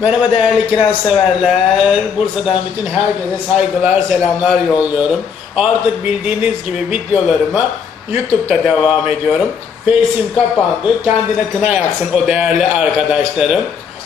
Merhaba değerli kiraz severler. Bursa'dan bütün herkese saygılar, selamlar yolluyorum. Artık bildiğiniz gibi videolarıma YouTube'da devam ediyorum. Face'im kapandı. Kendine kına yaksın o değerli arkadaşlarım.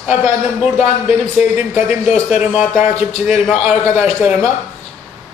Efendim buradan benim sevdiğim kadim dostlarıma, takipçilerime, arkadaşlarıma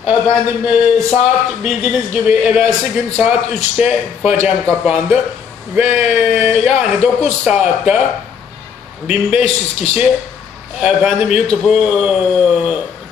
Efendim e, saat bildiğiniz gibi evvelsi gün saat 3'te facem kapandı. Ve yani 9 saatte 1500 kişi efendim YouTube'u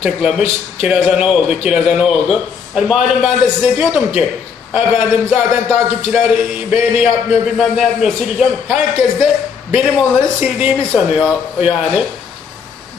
e, tıklamış. Kiraza ne oldu, kiraza ne oldu. Hani malum ben de size diyordum ki efendim zaten takipçiler beğeni yapmıyor bilmem ne yapmıyor sileceğim. Herkes de benim onları sildiğimi sanıyor yani.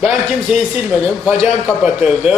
Ben kimseyi silmedim. Facem kapatıldı.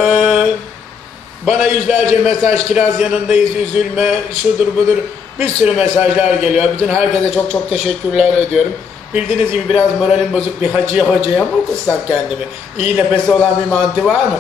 Bana yüzlerce mesaj kiraz yanındayız üzülme şudur budur bir sürü mesajlar geliyor. Bütün herkese çok çok teşekkürler ediyorum. Bildiğiniz gibi biraz moralim bozuk bir hacı hocaya mı okusam kendimi? İyi nefesi olan bir mantı var mı?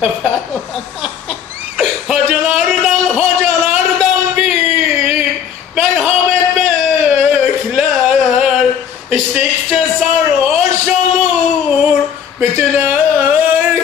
Hacılardan hocalardan bir merhamet bekler. İçtikçe sarhoş olur bütün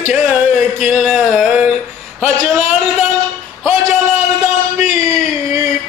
erkekler. Hacılardan hocalardan bir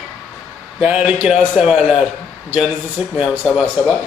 Değerli kiraz severler, canınızı sıkmayalım sabah sabah.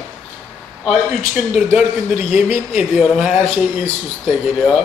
Ay üç gündür, dört gündür yemin ediyorum her şey üst üste geliyor.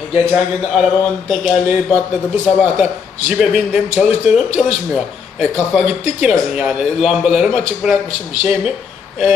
E, Geçen gün arabamın tekerleği patladı. Bu sabah da jipe bindim, çalıştırıyorum, çalışmıyor. E, kafa gitti kirazın yani. Lambalarımı açık bırakmışım bir şey mi? E,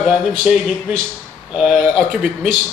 efendim şey gitmiş, e, akü bitmiş.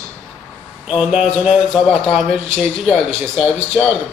Ondan sonra sabah tamir şeyci geldi işte servis çağırdım.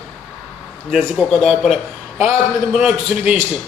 Yazık o kadar para. Hayatım dedim bunun aküsünü değiştir.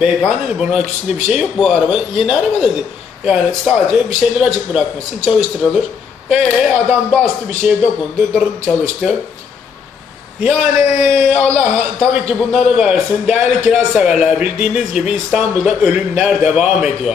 Beyefendi dedi bunun aküsünde bir şey yok bu araba yeni araba dedi. Yani sadece bir şeyleri açık bırakmışsın çalıştırılır. E adam bastı bir şeye dokundu dırın çalıştı. Yani Allah tabii ki bunları versin. Değerli kiraz severler bildiğiniz gibi İstanbul'da ölümler devam ediyor.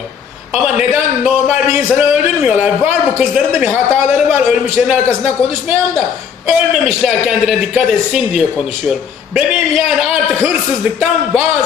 Ama neden normal bir insanı öldürmüyorlar? Var bu kızların da bir hataları var. Ölmüşlerin arkasından konuşmayalım da ölmemişler kendine dikkat etsin diye konuşuyorum. Bebeğim yani artık hırsızlıktan vazgeçin.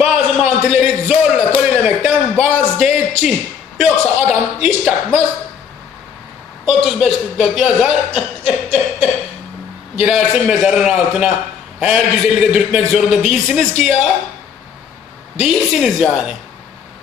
Bazı mantileri zorla kolilemekten vazgeçin. Yoksa adam iş takmaz. 35-44 yazar. Girersin mezarın altına. Her güzeli de dürtmek zorunda değilsiniz ki ya. Değilsiniz yani.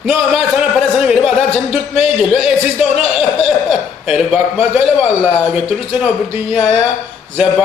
Normal sana parasını verip adam seni dürtmeye geliyor. E siz de ona herif bakmaz öyle vallahi götürürsün öbür dünyaya. Zeba